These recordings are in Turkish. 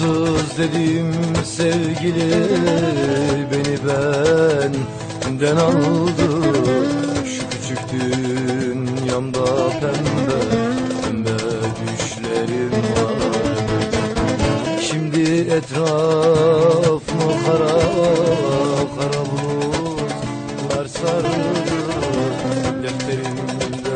Özledim sevgili beni benden aldı. Şu küçük dünyamda pembe pembe düşlerim var. Şimdi etrafımı kara kara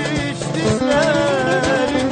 hiç dizlerim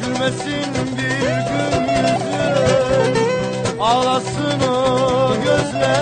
Gülmesin bir gün yüzüm Ağlasın o gözlerin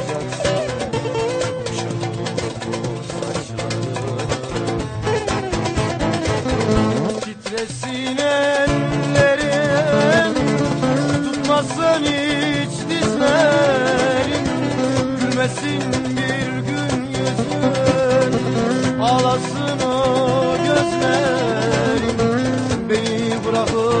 la lam,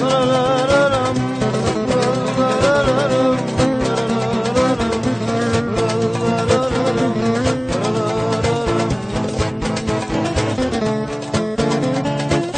la la la lam.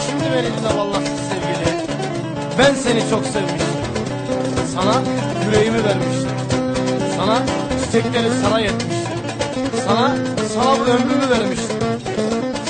Şimdi beni dinle vallahi sevgili. Ben seni çok sevmiştim. Sana yüreğimi vermiştim. Sana çiçekleri saray etmiştim. Sana, sana bu ömrümü vermiştim.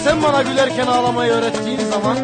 Sen bana gülerken ağlamayı öğrettiğin zaman,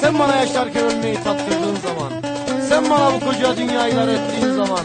sen bana yaşarken ölmeyi tattırdığın zaman, sen bana bu koca dünyayı dar ettiğin zaman,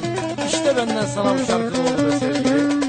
işte benden sana bu şarkı oldu be sevgili.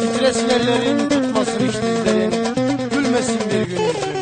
Titresin ellerin, tutmasın hiç dizlerin, gülmesin bir gün yüzün,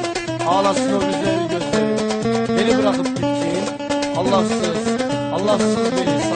ağlasın o güzel gözlerin. Beni bırakıp gittin, Allahsız, Allahsız beni sattın